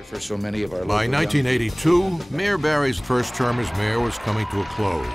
for so many of our By 1982, Mayor Barry's first term as mayor was coming to a close.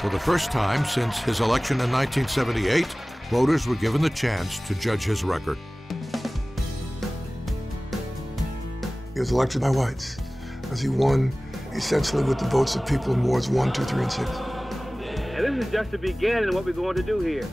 For the first time since his election in 1978, voters were given the chance to judge his record. He was elected by whites as he won essentially with the votes of people in wards 1, 2, 3, and 6. And this is just the beginning of what we're going to do here.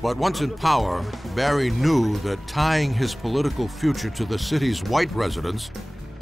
But once in power, Barry knew that tying his political future to the city's white residents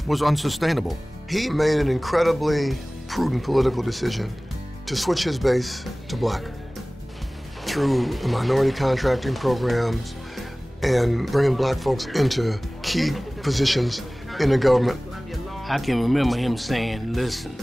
was unsustainable. He made an incredibly prudent political decision to switch his base to black through the minority contracting programs and bringing black folks into key positions in the government. I can remember him saying, listen,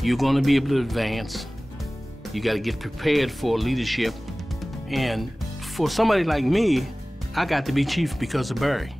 you're going to be able to advance. You got to get prepared for leadership. And for somebody like me, I got to be chief because of Barry.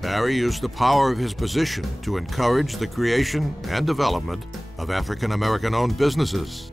Barry used the power of his position to encourage the creation and development of African American owned businesses.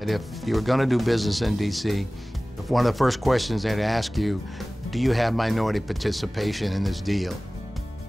And if you were going to do business in D.C., if one of the first questions they'd ask you, do you have minority participation in this deal?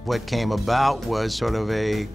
What came about was sort of a,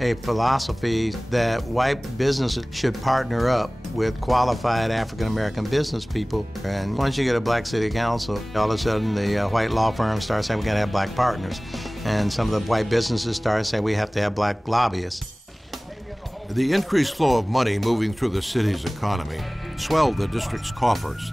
a philosophy that white businesses should partner up with qualified African American business people. And once you get a black city council, all of a sudden the uh, white law firms start saying we gotta have black partners. And some of the white businesses start saying we have to have black lobbyists. The increased flow of money moving through the city's economy swelled the district's coffers,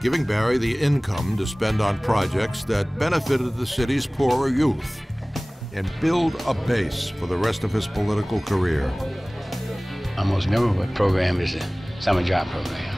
giving Barry the income to spend on projects that benefited the city's poorer youth and build a base for the rest of his political career. Our most memorable program is the summer job program.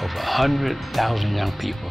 Over 100,000 young people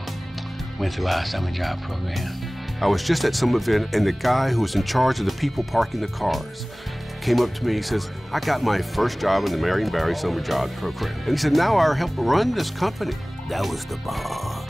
went through our summer job program. I was just at some event, and the guy who was in charge of the people parking the cars came up to me. He says, I got my first job in the Marion Barry Summer Job Program. And he said, now I help run this company. That was the bar.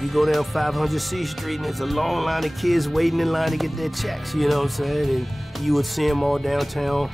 You go down 500 C Street and there's a long line of kids waiting in line to get their checks, you know what I'm saying? And you would see them all downtown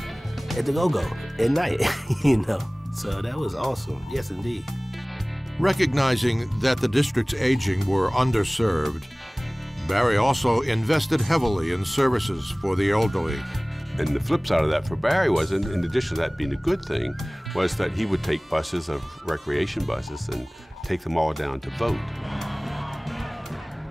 at the go-go at night, you know? So that was awesome. Yes, indeed. Recognizing that the district's aging were underserved, Barry also invested heavily in services for the elderly. And the flip side of that for Barry was, in, in addition to that being a good thing, was that he would take buses of recreation buses and take them all down to vote.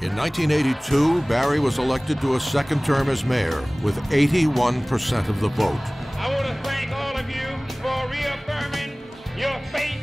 In 1982, Barry was elected to a second term as mayor with 81% of the vote. I want to thank all of you for reaffirming your faith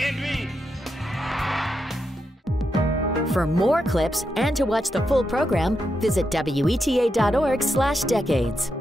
in me. For more clips and to watch the full program, visit weta.org/decades.